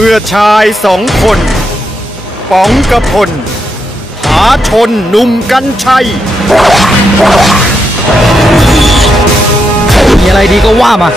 เมื่อชายสองคนป๋องกระพลหาชนหนุ่มกันชัย มีอะไรดีก็ว่ามา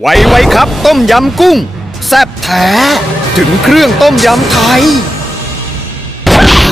ไวไวๆครับต้มยำกุ้ง แซ่บแท้ถึงเครื่องต้มยำไทย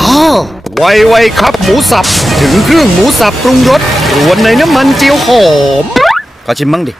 อ้าวไวไวๆครับหมูสับ ถึงเครื่องหมูสับปรุงรสรวนในน้ำมันเจียวหอม ขอชิมมั่งดิ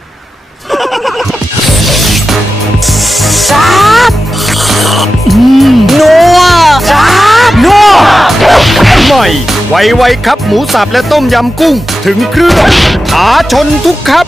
ไวๆครับหมูสับและต้มยำกุ้งถึงเครื่องท้าชนทุกครับ